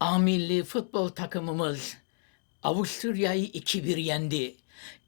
A milli futbol takımımız Avusturya'yı 2-1 yendi.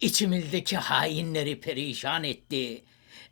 İçimizdeki hainleri perişan etti.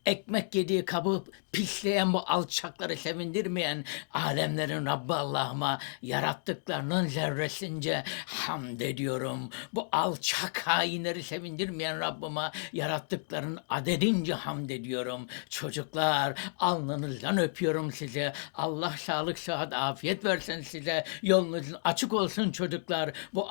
Ekmek yediği kabı pisleyen bu alçakları sevindirmeyen alemlerin Rabbi Allah'ıma yarattıklarının zerresince hamd ediyorum. Bu alçak hainleri sevindirmeyen Rabbime yarattıklarının adedince hamd ediyorum. Çocuklar alnınızdan öpüyorum size. Allah sağlık, sıhhat, afiyet versin size. Yolunuzun açık olsun çocuklar. Bu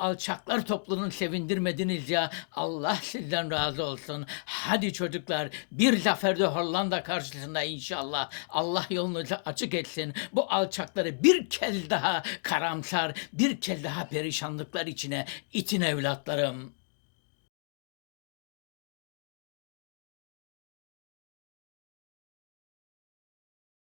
alçaklar topluluğunu sevindirmediniz ya. Allah sizden razı olsun. Hadi çocuklar bir zaferde Hollanda karşısında inşallah. Allah yolunuzu açık etsin. Bu alçakları bir kez daha karamsar, bir kez daha perişanlıklar içine itin evlatlarım.